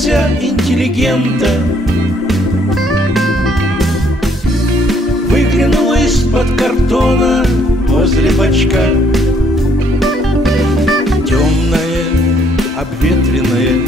боишься интеллигента Выглянула из-под картона возле бачка. Темная, обветренная,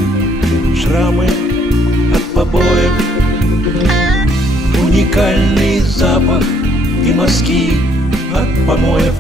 шрамы от побоев. Уникальный запах и мазки от помоев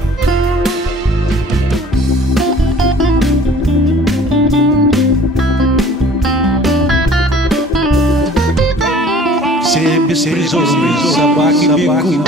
Все беспризорные собаки бегут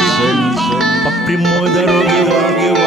по прямой дороге в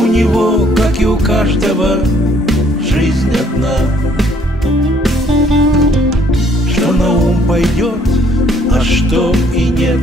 У него, как и у каждого, жизнь одна. Что на ум пойдет, а что и нет.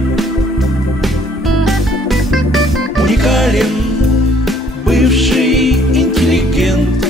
Уникален бывший интеллигент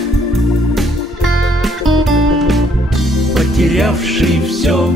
Потерявший все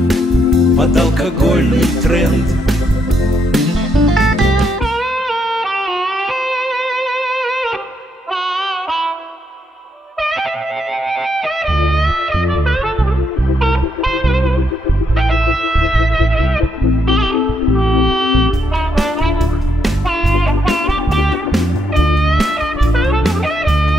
под алкогольный тренд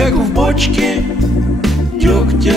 как в бочке дегтя.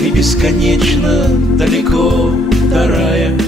И бесконечно далеко до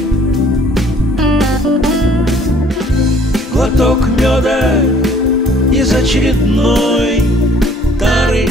Глоток меда из очередной тары.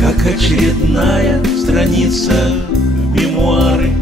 Как очередная страница мемуары